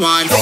one.